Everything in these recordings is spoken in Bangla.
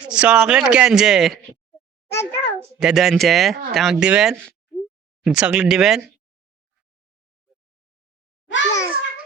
চকলেট কে আনছে দাদু আনছে তামাক দিবেন চকলেট দিবেন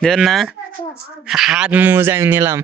দেবেন না হাত মুজ আমি নিলাম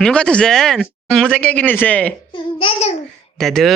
নিউ কথাছেন মুজা কে কিনেছে দাদু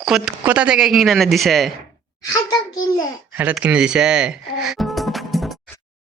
কোথ- থেকে কিনে দিছে হঠাৎ কিনে দিছে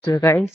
তো গাইস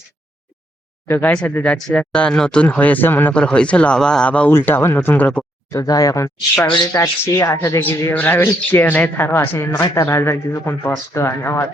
তো গাইস সাথে যাচ্ছি একটা নতুন হয়েছে মনে করে হয়েছিল আবার আবার উল্টা আবার নতুন করে তো যাই এখন। প্রাইভেটে যাচ্ছি আসা দেখি যে প্রাইভেট কেউ নেই তারও আসেনি। নয়টা বাজবে কিছুক্ষণ পর তো আমি আমার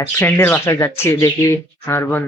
এক ফ্রেন্ডের বাসায় যাচ্ছি দেখি আমার বোন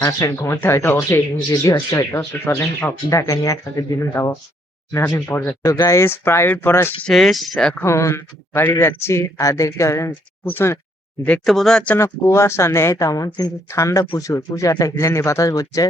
আমার ফ্রেন্ড ঘুমোতে হয়তো ওঠে রেডি হচ্ছে হয়তো। তো চলেন ঢাকা নিয়ে একসাথে দিন যাব মেলাদিন পর যাচ্ছি। তো গাইস প্রাইভেট পড়া শেষ এখন বাড়ি যাচ্ছি। আর দেখতে পাবেন দেখতে বোঝা যাচ্ছে না কুয়াশা নেই তেমন, কিন্তু ঠান্ডা প্রচুর প্রচুর একটা হিলেনি বাতাস বলছে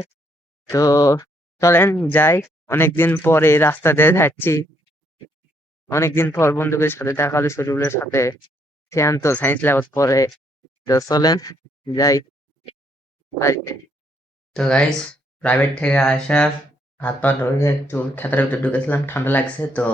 তো চলেন যাই, অনেকদিন পরে রাস্তা দিয়ে যাচ্ছি। অনেকদিন পর বন্ধুদের সাথে দেখা হলো শরীরের সাথে। সিয়ান তো সায়েন্স ল্যাব পরে। তো চলেন যাই। তো গাইস প্রাইভেট থেকে আসা, হাত পা ধরে একটু খেতার ভিতরে ঢুকেছিলাম, ঠান্ডা লাগছে, তো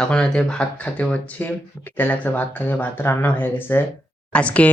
এখন হয়তো ভাত খেতে হচ্ছি। খিদে লাগছে, ভাত খেতে ভাত রান্না হয়ে গেছে। আজকে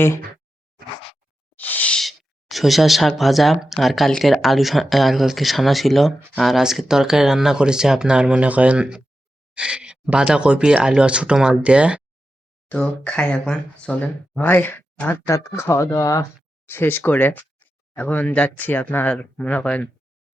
শসা, শাক ভাজা আর কালকের আলু আর কালকে সানা ছিল। আর আজকে তরকারি রান্না করেছে আপনার মনে করেন বাঁধাকপি, আলু আর ছোট মাছ দিয়ে। তো খাই এখন, চলেন। ভাই, ভাত টাত খাওয়া দাওয়া শেষ করে এখন যাচ্ছি আপনার মনে করেন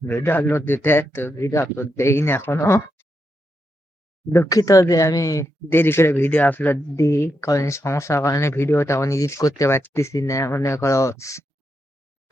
ভিডিও আপলোড দিতে। তো ভিডিও আপলোড দেইনি এখনও। দুঃখিত যে আমি দেরি করে ভিডিও আপলোড দিই, কারণ সমস্যার কারণে ভিডিওটা এখন এডিট করতে পারতেছি না। মনে করো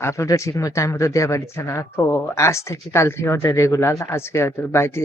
আপলোডটা ঠিক মতো টাইম মতো দেওয়া পারছে না। তো আজ থেকে কাল থেকে হয়তো রেগুলার আজকে হয়তো বাড়িতে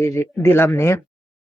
দিলাম নিয়ে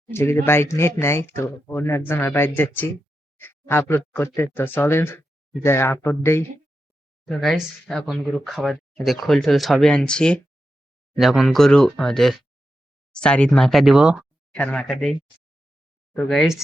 যেগুলো বাইক নেট নাই, তো অন্য একজনের বাইক যাচ্ছি আপলোড করতে। তো চলেন, যে আপলোড দেই। তো গাইস এখন গরু খাবার খোল টোল সবই আনছি। যখন গরু আমাদের চারিত মাখা দিব। খের মাখা দেই তো গাইস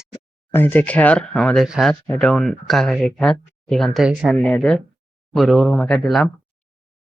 এই খের আমাদের খের এটা কাকাকে খের এখান থেকে খের নিয়ে দে। গরু গরু মাখা দিলাম।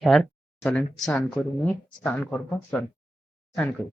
খের চলেন স্নান করে নিয়ে স্নান করব চল স্নান করি।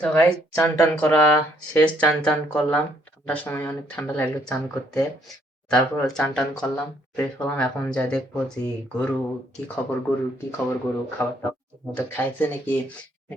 তো ভাই চান টান করা শেষ চান টান করলাম। ঠান্ডার সময় অনেক ঠান্ডা লাগল চান করতে। তারপর চান টান করলাম ফ্রেশ হলাম। এখন যা দেখব যে গরু কি খবর গরু কি খবর গরু খাবার টাবার মতো খাইছে নাকি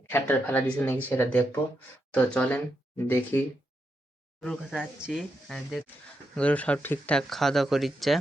খ্যাটটা ফেলা দিছে নাকি সেটা দেখব। তো চলেন দেখি। গরু খাচ্ছি দেখ গরু সব ঠিকঠাক খাওয়া দাওয়া করিচ্ছে।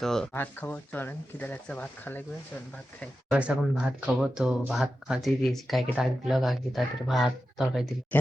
তো ভাত খাব চলেন খিদে লাগছে ভাত খা লাগবে চলেন ভাত খাই। বয়স এখন ভাত খাব তো ভাত খাতে দিয়েছি কাকে ডাক দিল কাকি তাদের ভাত তরকারি দিচ্ছে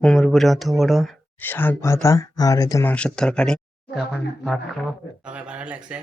কুমড়ো বুড়ি অত বড় শাক ভাতা আর এতে মাংসের তরকারি। এখন ভাত খাব। তরকারি ভালো লাগছে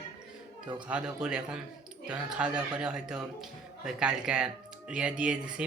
তো খাওয়া দাওয়া করে এখন যখন খাওয়া দাওয়া করে হয়তো ওই কালকে ইয়ে দিয়ে দিছি।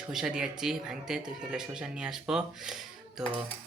শসা দিয়েছি ভাঙতে, তো সেগুলো শসা নিয়ে আসব। তো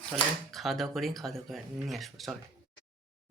চলেন খাওয়া দাওয়া করি খাওয়া দাওয়া করে নিয়ে আসব, চলেন।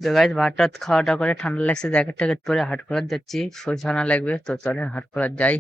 তো গাইজ ভাত টাত খাওয়া দাওয়া করে ঠান্ডা লাগছে জ্যাকেট ট্যাকেট পরে হাট খোলার যাচ্ছি সরষে না লাগবে, তো চলেন হাট খোলার যাই।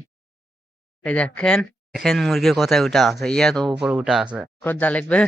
এই দেখেন দেখেন মুরগি কোথায় উঠা আছে ইয়া তো উপরে উঠা আছে। যা লাগবে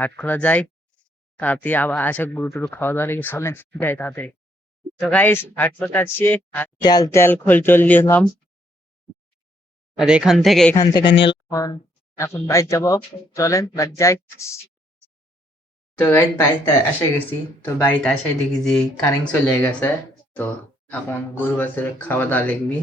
হাট খোলা যাই। তাড়াতাড়ি আবার আসে গুরু টুরু খাওয়া দাওয়া লেগে, চলেন যাই তাড়াতাড়ি। তো গাইস হাট খোলা যাচ্ছি, আর তেল তেল খোল চল নিলাম। আর এখান থেকে এখান থেকে নিলাম এখন বাইক যাব। চলেন বাড়ি যাই। তো গাইজ বাড়িতে এসে গেছি। তো বাড়িতে এসে দেখি যে কারেন্ট চলে গেছে। তো এখন গরু বাছুর খাওয়া দাওয়া লাগবি।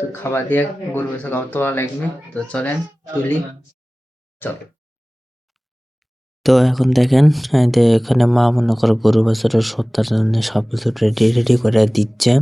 তো খাওয়া দিয়ে গরু বাছুর খাওয়া তোলা লাগবে। তো চলেন তুলি চল। তো এখন দেখেন যে এখানে মা মনে করো গরু বাছুরের সত্তার জন্য সবকিছু রেডি রেডি করে দিচ্ছে।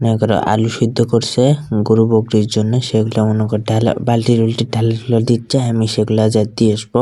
মনে করো আলু সিদ্ধ করছে, গরু বকরির জন্য, সেগুলো মনে করো ঢালা বালতি উল্টি ঢালা দিচ্ছে, আমি সেগুলো যা দিয়ে আসব।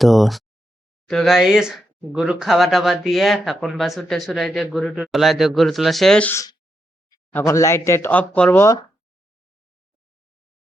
তো তো গাইস গরু খাবার টাবার দিয়ে এখন বাছুর টাছুর এই যে গরু তোলা দিয়ে গরু তোলা শেষ। এখন লাইট টাইট অফ করব।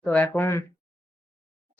তো এখন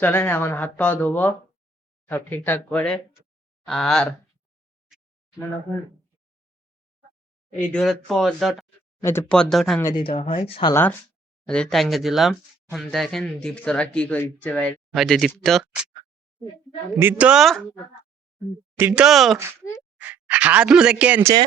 চলেন, এখন হাত পা ধোবো, সব ঠিকঠাক করে। আর মনে করেন এই দূরে পর্দা এই পর্দা টাঙ্গে দিতে হয় সালার টাঙ্গে দিলাম। এখন দেখেন দীপ্তরা কি করছে বাইরে হয়তো দীপ্ত। দীপ্ত! দীপ্ত! হাত মুজে কে আনছে?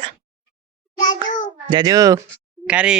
দাদু কারি।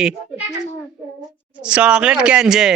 চকলেট কে আনছে?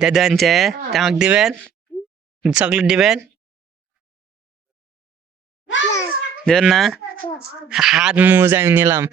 দাদু আনছে। তামাক দিবেন? চকলেট দিবেন? দেবেন না? হাত মুজ আমি নিলাম।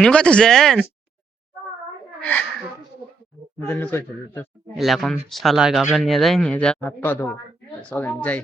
নুকাতেছেন এখন শালা গাবলা নিয়ে যায় নিয়ে যা হাত পা দেবো চলেন যাই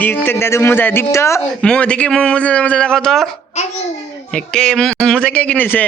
দীপ্ত দাদু মুজা দীপ্ত মু দেখি মু মুজা মুজা দেখো তো এ, কে মু- মুজা কে কিনেছে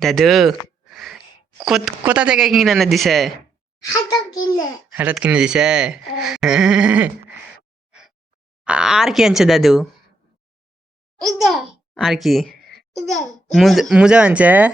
দাদু কোথ- কোথা থেকে কিনে এনে দিছে হাটাত কিনে। দিছে? আর কি আনছে দাদু? আর কি? মুজ- আনছে?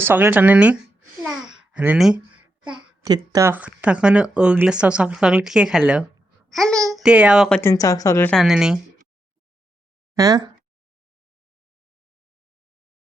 চকলেট আনেনি? আনেনি? তখ- তখন ওগুলো সব চকলেট কে খেলো? তে আবার কতদিন চকলেট আনেনি? হ্যাঁ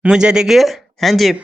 মুজা দেখি। হ্যাঁ জিপ।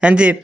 হ্যাঁ জিপ।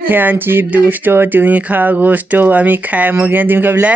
হ্যাঁ চিপ দুষ্ট তুমি খাও গোস্ত আমি খাই মুরগি তুমি খাবলে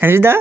হ্যাঁ দা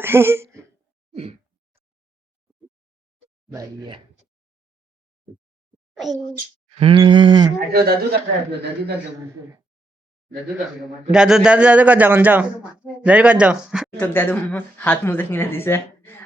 দাদু দাদু দাদু কর যাও যাও দাদু কর যাও তো দাদু হাত মুজে কিনে দিছে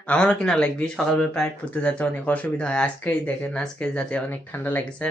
আমারও কিনা লাগবে? সকালবেলা প্রায় করতে যাচ্ছে অনেক অসুবিধা হয়। আজকেই দেখেন আজকে যাতে অনেক ঠান্ডা লাগছে।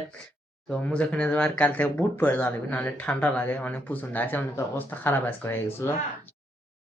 তো মুজে কিনে আর কাল থেকে বুট পরে দেওয়া লাগবে, নাহলে ঠান্ডা লাগে, অনেক প্রচণ্ড আছে অনেক অবস্থা খারাপ আজকে হয়ে গেছিল।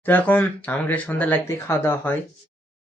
তো এখন আমাকে সন্ধ্যা লাগতে খাওয়া দাওয়া হয়।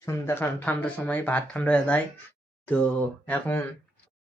সন্ধ্যা কারণ ঠান্ডার সময় ভাত ঠান্ডা হয়ে যায়। তো এখন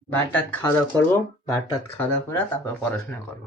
ভাত টাত খাওয়া দাওয়া করব। ভাত টাত খাওয়া দাওয়া করে তারপর পড়াশোনা করব।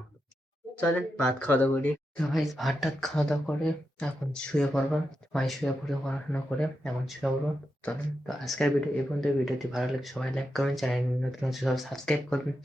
চলেন, ভাত খাওয়া দাওয়া করি। ভাই ভাত টাত খাওয়া দাওয়া করে এখন শুয়ে পড়ব। ভাই শুয়ে পড়ে, পড়াশোনা করে এখন শুয়ে পড়ব তো তো আজকের ভিডিও এই পর্যন্ত ভিডিওটি ভালো লাগে সবাই লাইক করবেন চ্যানেল নতুন সব সাবস্ক্রাইব করবেন।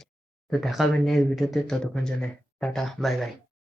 তো দেখা হবে নেক্সট ভিডিওতে ততক্ষণ জানে টাটা বাই বাই